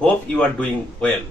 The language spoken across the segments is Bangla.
Hope you are doing well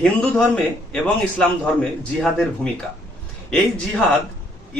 Hindu ধর্মে এবং ইসলাম ধর্মে জিহাদের ভূমিকা। এই জিহাদ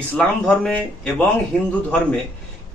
ইসলাম ধর্মে এবং হিন্দু ধর্মে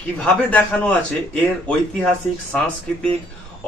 কীভাবে দেখানো আছে এর ঐতিহাসিক, সাংস্কৃতিক,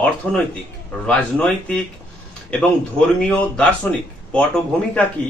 অর্থনৈতিক, রাজনৈতিক এবং ধর্মীয় দার্শনিক পটভূমিকা কি?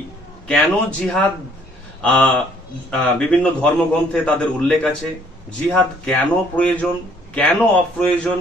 কেন জিহাদ বিভিন্ন ধর্মগ্রন্থে তাদের উল্লেখ আছে? জিহাদ কেন প্রয়োজন? কেন অপ্রয়োজন?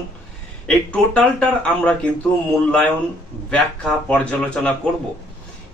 এই টোটালটার আমরা কিন্তু মূল্যায়ন, ব্যাখ্যা, পর্যালোচনা করব।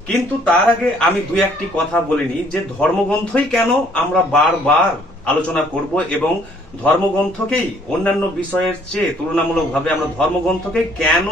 কিন্তু তার আগে আমি দুই একটি কথা বলিনি যে ধর্মগ্রন্থই কেন আমরা বারবার আলোচনা করব এবং ধর্মগ্রন্থকেই অন্যান্য বিষয়ের চেয়ে তুলনামূলকভাবে আমরা ধর্মগ্রন্থকে কেন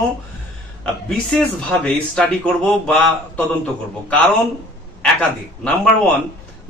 বিশেষভাবে স্টাডি করব বা তদন্ত করব। কারণ একাধিক। নাম্বার ওয়ান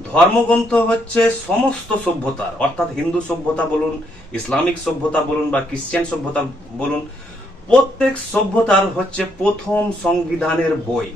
ধর্মগ্রন্থ হচ্ছে সমস্ত সভ্যতার, অর্থাৎ হিন্দু সভ্যতা বলুন, ইসলামিক সভ্যতা বলুন বা খ্রিস্টান সভ্যতা বলুন, প্রত্যেক সভ্যতার হচ্ছে প্রথম সংবিধানের বই।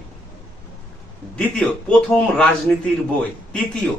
দ্বিতীয়, প্রথম রাজনীতির বই। তৃতীয়,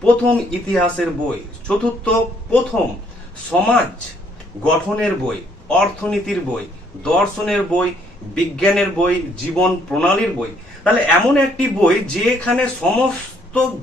প্রথম ইতিহাসের বই। চতুর্থ, প্রথম সমাজ গঠনের বই, অর্থনীতির বই, দর্শনের বই, বিজ্ঞানের বই, জীবন প্রণালীর বই। তাহলে এমন একটি বই যেখানে সমস্ত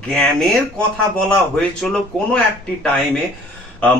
জ্ঞানের কথা বলা হয়েছিল কোনো একটি টাইমে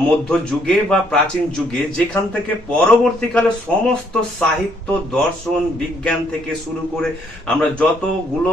মধ্যযুগে বা প্রাচীন যুগে, যেখান থেকে পরবর্তীকালে সমস্ত সাহিত্য, দর্শন, বিজ্ঞান থেকে শুরু করে আমরা যতগুলো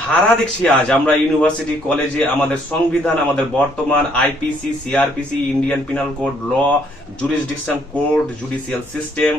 ধারা দেখছি আজ, আমরা ইউনিভার্সিটি কলেজে আমাদের সংবিধান, আমাদের বর্তমান IPC CrPC Indian penal code law jurisdiction code judicial system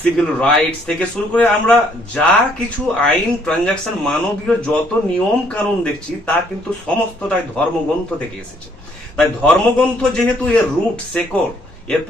civil rights থেকে শুরু করে আমরা যা কিছু আইন ট্রানজাকশন মানবীয় যত নিয়ম কানুন দেখছি, তা কিন্তু সমস্তটাই ধর্মগ্রন্থ থেকে এসেছে। তাই ধর্মগ্রন্থ যেহেতু এর রুট শেকড় এর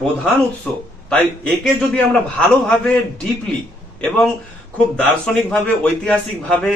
প্রধান উৎস, তাই একে যদি আমরা ভালোভাবে ডিপলি এবং খুব দার্শনিকভাবে, ঐতিহাসিকভাবে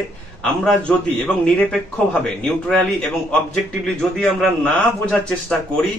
আমরা যদি এবং নিরপেক্ষভাবে নিউট্রালি এবং অবজেক্টিভলি যদি আমরা না বোঝার চেষ্টা করি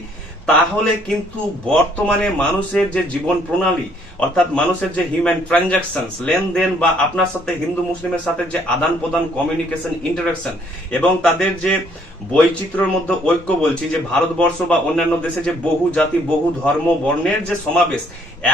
তাহলে কিন্তু বর্তমানে মানুষের যে জীবন প্রণালী, অর্থাৎ মানুষের যে হিউম্যান ট্রানজাকশন লেনদেন বা আপনার সাথে হিন্দু মুসলিমের সাথে যে আদান প্রদান কমিউনিকেশন ইন্টারাকশন এবং তাদের যে বৈচিত্র্যের মধ্যে ঐক্য বলছি যে ভারতবর্ষ বা অন্যান্য দেশে যে বহু জাতি, বহু ধর্ম, বর্ণের যে সমাবেশ,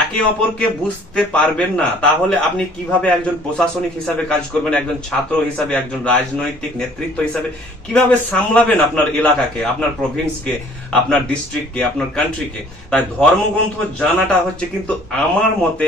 একে অপরকে বুঝতে পারবেন না। তাহলে আপনি কীভাবে একজন প্রশাসনিক হিসাবে কাজ করবেন, একজন ছাত্র হিসাবে, একজন রাজনৈতিক নেতৃত্ব হিসাবে? কীভাবে সামলাবেন আপনার এলাকাকে, আপনার প্রভিন্সকে আপনার ডিস্ট্রিক্টকে আপনার কান্ট্রিকে তাই ধর্মগ্রন্থ জানাটা হচ্ছে কিন্তু আমার মতে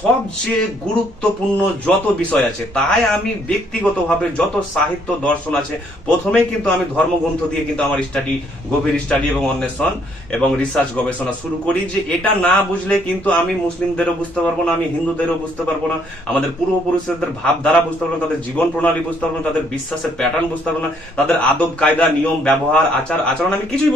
সবচেয়ে গুরুত্বপূর্ণ যত বিষয় আছে, তাই আমি ব্যক্তিগতভাবে যত সাহিত্য দর্শন আছে, প্রথমেই কিন্তু আমি ধর্মগ্রন্থ দিয়ে কিন্তু আমার স্টাডি গভীর স্টাডি এবং অন্বেষণ এবং রিসার্চ গবেষণা শুরু করি যে এটা না বুঝলে কিন্তু আমি মুসলিমদেরও বুঝতে পারব না, আমি হিন্দুদেরও বুঝতে পারব না, আমাদের পূর্বপুরুষদের ভাবধারা বুঝতে পারব না, তাদের জীবন প্রণালী বুঝতে পারব না, তাদের বিশ্বাসের প্যাটার্ন বুঝতে পারব না, তাদের আদব, কায়দা, নিয়ম, ব্যবহার, আচার, আচরণ আমি কিছুই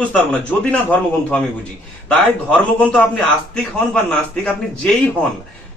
বুঝতে পারব না, যদি না ধর্মগ্রন্থ আমি বুঝি। তাই ধর্মগ্রন্থ আপনি আস্তিক হন বা নাস্তিক, আপনি যেই হন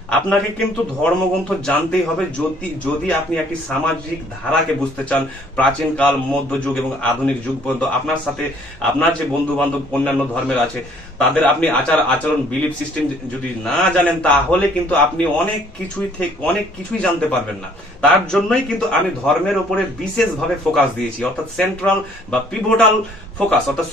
আপনাকে কিন্তু ধর্মগ্রন্থ জানতেই হবে যদি যদি আপনি একটি সামাজিক ধারাকে বুঝতে চান, প্রাচীন কাল, মধ্যযুগ এবং আধুনিক যুগ পর্যন্ত আপনার সাথে, আপনার যে বন্ধু বান্ধব অন্যান্য ধর্মের আছে তাদের আপনি আচার, আচরণ বিলিফ সিস্টেম যদি না জানেন, তাহলে কিন্তু আপনি অনেক কিছুই থেকে, অনেক কিছুই জানতে পারবেন না। তার জন্যই কিন্তু আমি ধর্মের উপরে বিশেষভাবে ফোকাস দিয়েছি। অর্থাৎ সেন্ট্রাল বা পিভোটাল ফোকাস অর্থাৎ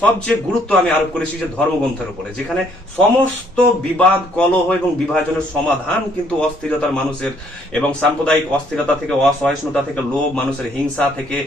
সবচেয়ে গুরুত্ব আমি আরোপ করেছি যে ধর্মগ্রন্থের উপরে। যেখানে সমস্ত বিবাদ, কলহ এবং বিভাজনের সমাধান কিন্তু অস্থিরতার মানুষের এবং সাম্প্রদায়িক অস্থিরতা থেকে, অসহিষ্ণুতা থেকে, লোভ, মানুষের হিংসা থেকে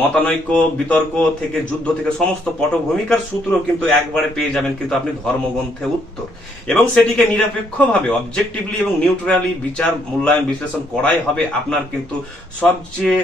মতানৈক্য, বিতর্ক থেকে, যুদ্ধ থেকে, সমস্ত পটভূমিকার সূত্র কিন্তু একবারে পেয়ে যাবেন কিন্তু আপনি ধর্মগ্রন্থে উত্তর। এবং সেটিকে নিরপেক্ষভাবে অবজেক্টিভলি এবং নিউট্রালি বিচার, মূল্যায়ন, বিশ্লেষণ করাই হবে আপনার কিন্তু সবচেয়ে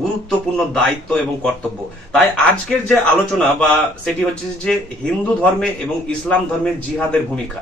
গুরুত্বপূর্ণ দায়িত্ব এবং কর্তব্য। তাই আজকের যে আলোচনা বা সেটি হচ্ছে যে হিন্দু ধর্মে এবং ইসলাম ধর্মে জিহাদের ভূমিকা।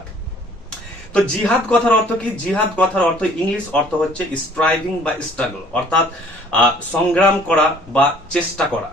তো জিহাদ কথার অর্থ কি? জিহাদ কথার অর্থ ইংলিশ অর্থ হচ্ছে স্ট্রাইভিং বা স্ট্রাগল অর্থাৎ সংগ্রাম করা বা চেষ্টা করা।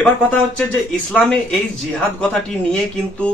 এবার কথা হচ্ছে যে ইসলামে এই জিহাদ কথাটি নিয়ে কিন্তু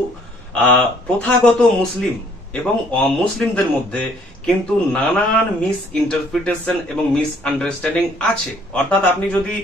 প্রথাগত মুসলিম এবং অমুসলিমদের মধ্যে কিন্তু নানান মিস ইন্টারপ্রিটেশন এবং মিস আন্ডারস্ট্যান্ডিং আছে। অর্থাৎ আপনি যদি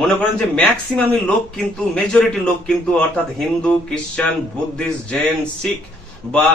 মনে করেন যে ম্যাক্সিমামই লোক কিন্তু মেজরিটি লোক কিন্তু, অর্থাৎ হিন্দু, খ্রিস্টান, বুদ্ধিস্ট, জৈন, শিখ বা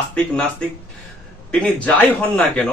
আস্তিক, নাস্তিক, তিনি যাই হন না কেন,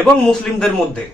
এবং মুসলিমদের মধ্যে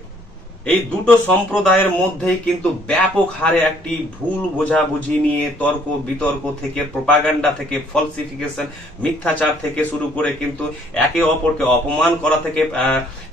এই দুটো সম্প্রদায়ের মধ্যেই কিন্তু ব্যাপক হারে একটি ভুল বোঝাবুঝি নিয়ে তর্ক, বিতর্ক থেকে প্রোপাগান্ডা থেকে ফলসিফিকেশন মিথ্যাচার থেকে শুরু করে কিন্তু একে অপরকে অপমান করা থেকে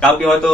কাউকে হয়তো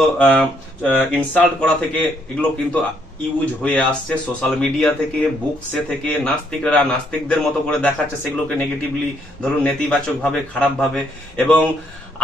ইনসাল্ট করা থেকে এগুলো কিন্তু ইউজ হয়ে আসছে। সোশ্যাল মিডিয়া থেকে বুকসে থেকে, নাস্তিকরা নাস্তিকদের মতো করে দেখাচ্ছে, সেগুলোকে নেগেটিভলি ধরুন নেতিবাচক ভাবে খারাপ ভাবে এবং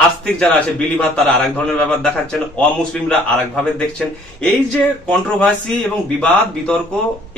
আস্তিক যারা আছে বিলিভার তারা আরেক ধরনের ব্যাপার দেখাচ্ছেন, অমুসলিমরা আরেক ভাবে দেখছেন। এই যে কন্ট্রোভার্সি এবং বিবাদ, বিতর্ক,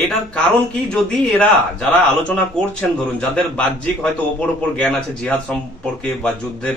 এটার কারণ কি? যদি এরা যারা আলোচনা করছেন, ধরুন, যাদের বাহ্যিক হয়তো ওপর ওপর জ্ঞান আছে, জিহাদ সম্পর্কে বা যুদ্ধের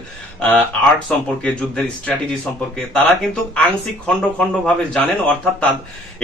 আর্ট সম্পর্কে, যুদ্ধের স্ট্র্যাটেজি সম্পর্কে, তারা কিন্তু আংশিক, খণ্ড খণ্ড ভাবে জানেন, অর্থাৎ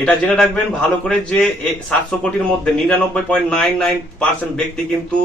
এটা জেনে রাখবেন, ভালো করে যে সাতশো কোটির মধ্যে নিরানব্বই পয়েন্ট নাইন নাইন পার্সেন্ট ব্যক্তি কিন্তু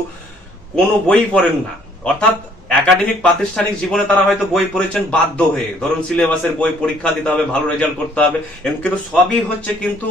কোনো বই পড়েন না। অর্থাৎ একাডেমিক প্রাতিষ্ঠানিক জীবনে তারা হয়তো বই পড়েছেন, বাধ্য হয়ে। ধরুন সিলেবাসের বই পরীক্ষা দিতে হবে, ভালো রেজাল্ট করতে হবে। কিন্তু সবই হচ্ছে কিন্তু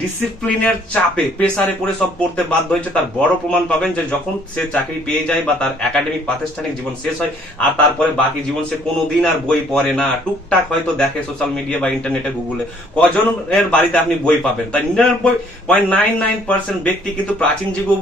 ডিসিপ্লিনের চাপে প্রেসারে পড়ে সব পড়তে বাধ্য হয়েছে। তার বড় প্রমাণ পাবেন যে যখন সে চাকরি পেয়ে যায় বা তার একাডেমিক প্রাতিষ্ঠানিক জীবন শেষ হয়, আর তারপরে বাকি জীবন সে কোনোদিন আর বই পড়ে না। টুকটাক হয়তো দেখে সোশ্যাল মিডিয়া বা ইন্টারনেটে গুগলে কজনের বাড়িতে আপনি বই পাবেন? তাই নিরানব্বই পয়েন্ট নাইন নাইন পার্সেন্ট ব্যক্তি কিন্তু প্রাচীন যুগেও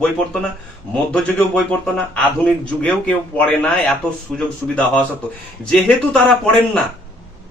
বই পড়তো না, মধ্যযুগেও বই পড়তো না, আধুনিক যুগেও কেউ পড়ে না, এত সুযোগ সুবিধা হওয়া সত্ত্বেও। যেহেতু তারা পড়েন না,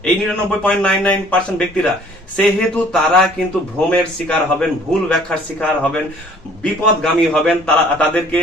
এই নিরানব্বই পয়েন্ট নাইন নাইন পার্সেন্ট ব্যক্তিরা সেহেতু তারা কিন্তু ভ্রমের শিকার হবেন, ভুল ব্যাখ্যার শিকার হবেন, বিপদগামী হবেন, তারা, তাদেরকে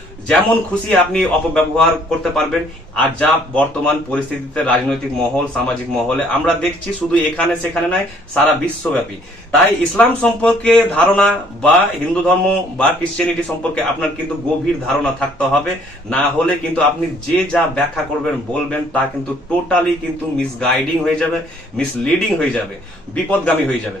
যেমন খুশি আপনি অপব্যবহার করতে পারবেন। আর যা বর্তমান পরিস্থিতিতে রাজনৈতিক মহল, সামাজিক মহলে, আমরা দেখছি শুধু এখানে সেখানে নয়, সারা বিশ্বব্যাপী। তাই ইসলাম সম্পর্কে ধারণা বা হিন্দু ধর্ম বা ক্রিশ্চিয়ানিটি সম্পর্কে আপনার কিন্তু গভীর ধারণা থাকতে হবে। না হলে কিন্তু আপনি যে যা ব্যাখ্যা করবেন, বলবেন, তা কিন্তু টোটালি কিন্তু মিসগাইডিং হয়ে যাবে মিসলিডিং হয়ে যাবে। বিপদগামী হয়ে যাবে।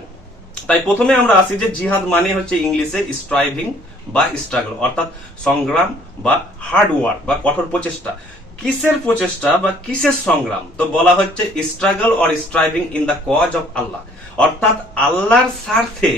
তাই প্রথমে আমরা আসি যে জিহাদ মানে হচ্ছে ইংলিশে স্ট্রাইভিং বা স্ট্রাগল অর্থাৎ সংগ্রাম বা হার্ড ওয়ার্ক বা কঠোর প্রচেষ্টা। কিসের প্রচেষ্টা বা কিসের সংগ্রাম? তো বলা হচ্ছে struggle or striving in the cause of Allah অর্থাৎ আল্লাহর স্বার্থে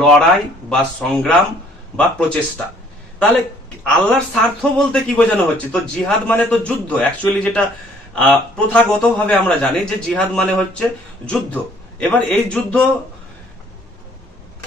লড়াই বা সংগ্রাম বা প্রচেষ্টা। তাহলে আল্লাহর স্বার্থ বলতে কি বোঝানো হচ্ছে? তো জিহাদ মানে তো যুদ্ধ। অ্যাকচুয়ালি যেটা প্রথাগত ভাবে আমরা জানি যে জিহাদ মানে হচ্ছে যুদ্ধ। এবার এই যুদ্ধ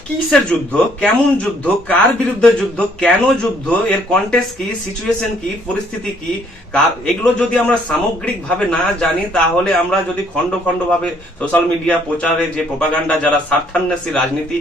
কিসের যুদ্ধ? কেমন যুদ্ধ? কার বিরুদ্ধে যুদ্ধ? কেন যুদ্ধ? এর কন্টেক্স কি? সিচুয়েশন কি? পরিস্থিতি কি? কার এগুলো যদি আমরা সামগ্রিক ভাবে না জানি, তাহলে আমরা যদি খন্ড খন্ড ভাবে সোশ্যাল মিডিয়া প্রচারে যে প্রপাগান্ডা যারা স্বার্থান্বেষী রাজনীতি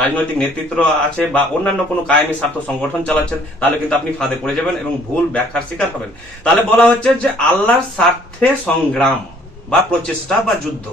রাজনৈতিক নেতৃত্ব আছে বা অন্যান্য কোনো কায়েমি স্বার্থ সংগঠন চালাচ্ছেন, তাহলে কিন্তু আপনি ফাঁদে পড়ে যাবেন এবং ভুল ব্যাখ্যার শিকার হবেন। তাহলে বলা হচ্ছে যে আল্লাহর স্বার্থে সংগ্রাম বা প্রচেষ্টা বা যুদ্ধ।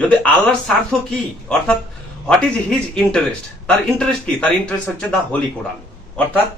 যদি আল্লাহর স্বার্থ কি? অর্থাৎ হোয়াট ইজ হিজ ইন্টারেস্ট তার ইন্টারেস্ট কি? তার ইন্টারেস্ট হচ্ছে দা হোলি কোরআন অর্থাৎ,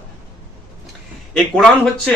এই কোরআন হচ্ছে,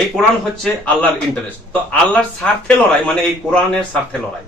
এই কোরআন হচ্ছে আল্লাহর ইন্টারেস্ট তো আল্লাহর স্বার্থে লড়াই মানে এই কোরআনের স্বার্থে লড়াই।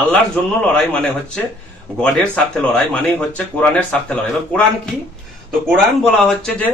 আল্লাহর জন্য লড়াই মানে হচ্ছে গডের স্বার্থে লড়াই মানে হচ্ছে কোরআনের স্বার্থে লড়াই। এবার কোরআন কি? তো কোরআন বলা হচ্ছে যে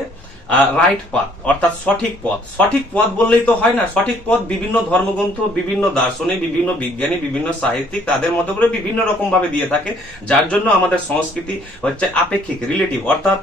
রাইট পথ অর্থাৎ সঠিক পথ। সঠিক পথ বললেই তো হয় না। সঠিক পথ বিভিন্ন ধর্মগ্রন্থ, বিভিন্ন দার্শনিক, বিভিন্ন বিজ্ঞানী, বিভিন্ন সাহিত্যিক তাদের মতো করে বিভিন্ন রকম ভাবে দিয়ে থাকে যার জন্য আমাদের সংস্কৃতি হচ্ছে আপেক্ষিক রিলেটিভ অর্থাৎ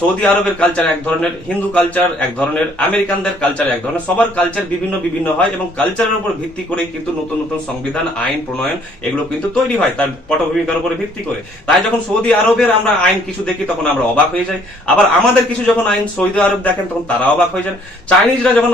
সৌদি আরবের কালচার এক ধরনের, হিন্দু কালচার এক ধরনের, আমেরিকানদের কালচার এক ধরনের। সবার কালচার বিভিন্ন বিভিন্ন হয় এবং কালচারের উপর ভিত্তি করে কিন্তু নতুন নতুন সংবিধান, আইন, প্রণয়ন এগুলো কিন্তু তৈরি হয় তার পটভূমিকার উপরে ভিত্তি করে। তাই যখন সৌদি আরবের আমরা আইন কিছু দেখি, তখন আমরা অবাক হয়ে যাই। আবার আমাদের কিছু যখন আইন সৌদি আরব দেখেন, তখন তারা অবাক হয়ে যান চাইনিজরা যখন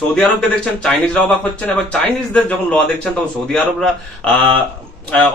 সৌদি আরবকে দেখছেন, চাইনিজরা অবাক হচ্ছেন, এবং চাইনিজদের যখন ল দেখছেন, তখন সৌদি আরবরা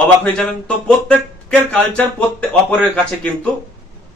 অবাক হয়ে যাবেন। তো প্রত্যেকের কালচার প্রত্যেক অপরের কাছে কিন্তু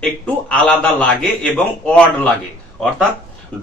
একটু আলাদা লাগে এবং অড লাগে। অর্থাৎ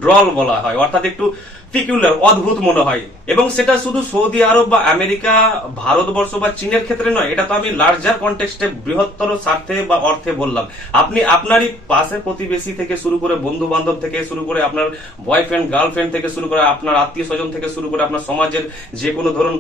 ড্রল বলা হয়। অর্থাৎ একটু পিকুলার অদ্ভুত মনে হয়। এবং সেটা শুধু সৌদি আরব বা আমেরিকা, ভারতবর্ষ বা চীনের ক্ষেত্রে নয়, এটা তো আমি লার্জার কন্টেক্সটে বৃহত্তর স্বার্থে বা অর্থে বললাম। আপনি আপনারই পাশের প্রতিবেশী থেকে শুরু করে বন্ধু বান্ধব থেকে শুরু করে আপনার বয়ফ্রেন্ড গার্লফ্রেন্ড থেকে শুরু করে আপনার আত্মীয় স্বজন থেকে শুরু করে আপনার সমাজের যে কোনো ধরুন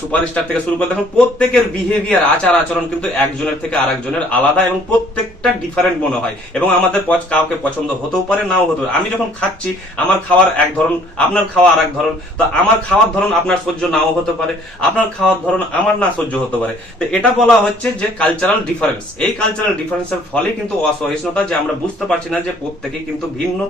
সুপারস্টার থেকে শুরু করে, দেখুন, প্রত্যেকের বিহেভিয়ার আচার, আচরণ কিন্তু একজনের থেকে আরেকজনের আলাদা এবং প্রত্যেকটা ডিফারেন্ট মনে হয়। এবং আমাদের কাউকে পছন্দ হতেও পারে, নাও হতে পারে। আমি যখন খাচ্ছি, আমার খাওয়ার এক ধরন, আপনার খাওয়া আর এক ধরন। তো আমার খাওয়ার ধরন আপনার সহ্য নাও হতে পারে, আপনার খাওয়ার ধরন আমার না সহ্য হতে পারে। তো এটা বলা হচ্ছে যে কালচারাল ডিফারেন্স এই কালচারাল ডিফারেন্সের ফলে কিন্তু অসহিষ্ণুতা যে আমরা বুঝতে পারছি না যে প্রত্যেকে কিন্তু ভিন্ন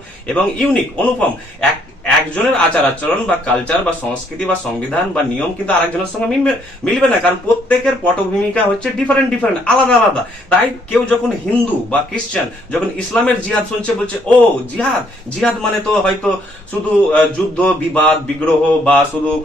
এবং ইউনিক অনুপম। এক একজনের আচার আচরণ বা কালচার বা সংস্কৃতি বা সংবিধান বা নিয়ম কিন্তু আরেকজনের সঙ্গে মিলবে মিলবে না। কারণ প্রত্যেকের পটভূমিকা হচ্ছে ডিফারেন্ট ডিফারেন্ট আলাদা আলাদা। তাই কেউ যখন হিন্দু বা খ্রিস্টান যখন ইসলামের জিহাদ শুনছে, বলছে, ও, জিহাদ? জিহাদ মানে তো হয়তো শুধু যুদ্ধ, বিবাদ, বিগ্রহ বা শুধু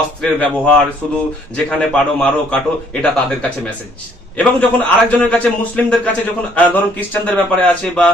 অস্ত্রের ব্যবহার, শুধু যেখানে পারো মারো, কাটো, এটা তাদের কাছে মেসেজ এবং যখন আরেকজনের কাছে, মুসলিমদের কাছে যখন ধরুন খ্রিস্টানদের ব্যাপারে আছে বা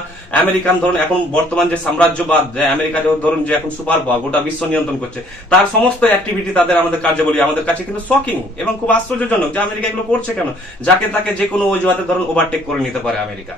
আমেরিকান, ধরুন এখন বর্তমান যে সাম্রাজ্যবাদ আমেরিকা ধরুন যে এখন সুপার পাওয়া গোটা বিশ্ব নিয়ন্ত্রণ করছে, তার সমস্ত অ্যাক্টিভিটি তাদের আমাদের কার্যাবলী, আমাদের কাছে কিন্তু শকিং এবং খুব আশ্চর্যজনক যে আমেরিকা এগুলো করছে কেন? যাকে তাকে যে কোনো অজুহাতে ধরুন ওভারটেক করে নিতে পারে আমেরিকা।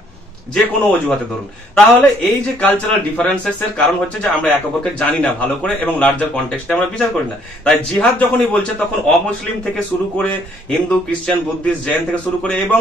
যে কোনো অজুহাতে ধরুন। তাহলে এই যে কালচারাল ডিফারেন্সেস এর কারণ হচ্ছে যে আমরা একে অপরকে জানি না ভালো করে এবং লার্জার কন্টেক্সটে আমরা বিচার করি না। তাই জিহাদ যখনই বলছে তখন অমুসলিম থেকে শুরু করে হিন্দু, খ্রিস্টান, বুদ্ধিস্ট, জৈন থেকে শুরু করে এবং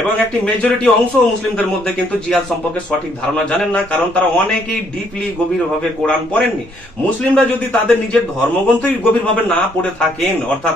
এবং একটি মেজরিটি অংশ মুসলিমদের মধ্যে কিন্তু জিহাদ সম্পর্কে সঠিক ধারণা জানেন না কারণ তারা অনেকেই ডিপলি গভীরভাবে কোরআন পড়েননি। মুসলিমরা যদি তাদের নিজের ধর্মগ্রন্থই গভীরভাবে না পড়ে থাকেন, অর্থাৎ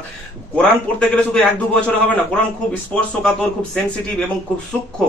কোরআন পড়তে গেলে শুধু এক দু বছরে হবে না, কোরআন খুব স্পর্শকাতর, খুব সেন্সিটিভ এবং খুব সূক্ষ্ম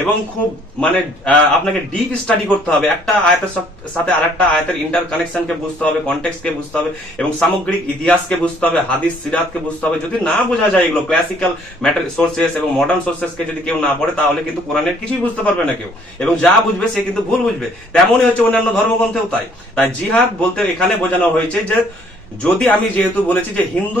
এবং খুব মানে আপনাকে ডিপ স্টাডি করতে হবে। একটা আয়াতের সাথ- সাথে আরেকটা আয়াতের ইন্টার কানেকশনকে বুঝতে হবে কন্টেক্সটকে বুঝতে হবে, এবং সামগ্রিক ইতিহাসকে বুঝতে হবে, হাদিস সিরাতকে বুঝতে হবে। যদি না বোঝা যায় এগুলো ক্লাসিক্যাল ম্যাটার সোর্সেস এবং মডার্ন সোর্সেসকে যদি কেউ না পড়ে, তাহলে কিন্তু কোরআনের কিছুই বুঝতে পারবে না কেউ। এবং যা বুঝবে, সে কিন্তু ভুল বুঝবে। তেমনই হচ্ছে অন্যান্য ধর্মগ্রন্থেও তাই। তাই জিহাদ বলতে এখানে বোঝানো হয়েছে যে যদি আমি যেহেতু বলেছি যে হিন্দু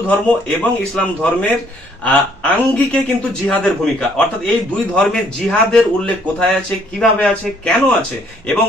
ধর্ম এবং ইসলাম ধর্মের আঙ্গিকে কিন্তু জিহাদের ভূমিকা, অর্থাৎ এই দুই ধর্মের জিহাদের উল্লেখ কোথায় আছে, কীভাবে আছে, কেন আছে, এবং